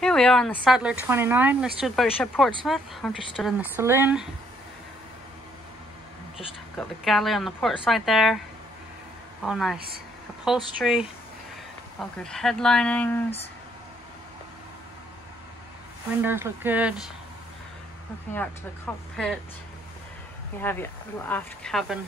Here we are on the Sadler 29, listed Boatshed Portsmouth. I'm just stood in the saloon. Just got the galley on the port side there. All nice upholstery, all good headlinings. Windows look good. Looking out to the cockpit. You have your little aft cabin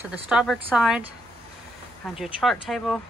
to the starboard side and your chart table.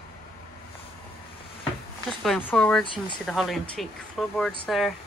Just going forwards, you can see the Holly and teak floorboards there.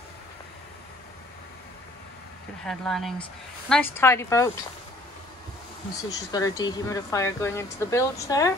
Good headlinings. Nice tidy boat. You can see she's got her dehumidifier going into the bilge there.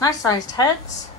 Nice sized heads.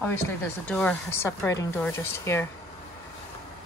Obviously there's a door, a separating door just here.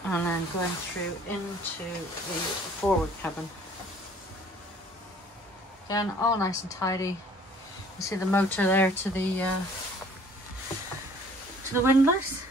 And then going through into the forward cabin. Again, all nice and tidy. You see the motor there to the uh, to the windlass.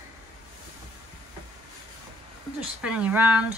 I'm Just spinning around.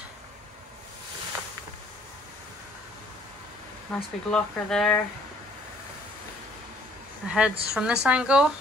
Nice big locker there. The heads from this angle.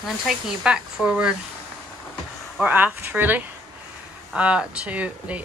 And then taking you back forward or aft really uh, to the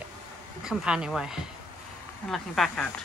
companionway and looking back out.